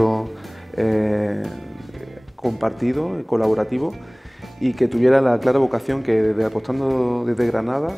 estudio eh, compartido, colaborativo y que tuviera la clara vocación que desde apostando desde Granada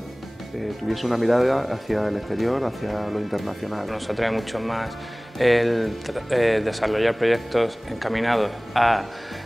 eh, tuviese una mirada hacia el exterior, hacia lo internacional. Nos atrae mucho más el eh, desarrollar proyectos encaminados a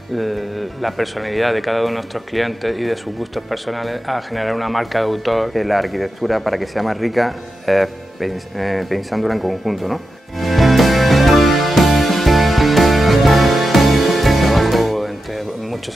la personalidad de cada uno de nuestros clientes y de sus gustos personales a generar una marca de autor. La arquitectura para que sea más rica es eh, pensándola en conjunto. ¿no?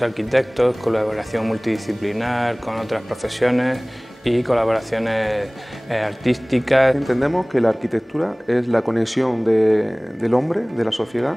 Arquitectos, colaboración multidisciplinar con otras profesiones y colaboraciones eh, artísticas. Entendemos que la arquitectura es la conexión del hombre, de la sociedad,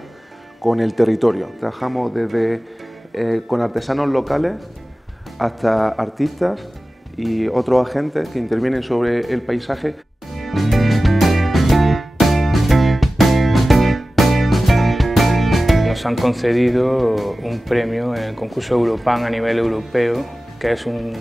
con el territorio. Trabajamos desde eh, con artesanos locales hasta artistas y otros agentes que intervienen sobre el paisaje. Han concedido un premio en el concurso Europan a nivel europeo, que es un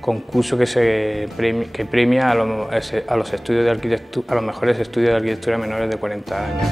concurso que, se premia, que premia a, los, estudios de arquitectura, a los mejores estudios de arquitectura menores de 40 años.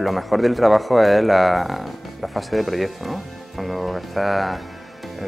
Lo mejor del trabajo es la, fase de proyecto, ¿no? cuando estás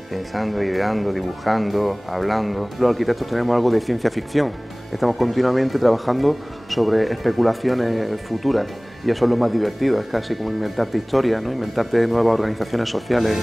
pensando, ideando, dibujando, hablando. Los arquitectos tenemos algo de ciencia ficción, estamos continuamente trabajando sobre especulaciones futuras y eso es lo más divertido, es casi como inventarte historias, ¿no? inventarte nuevas organizaciones sociales.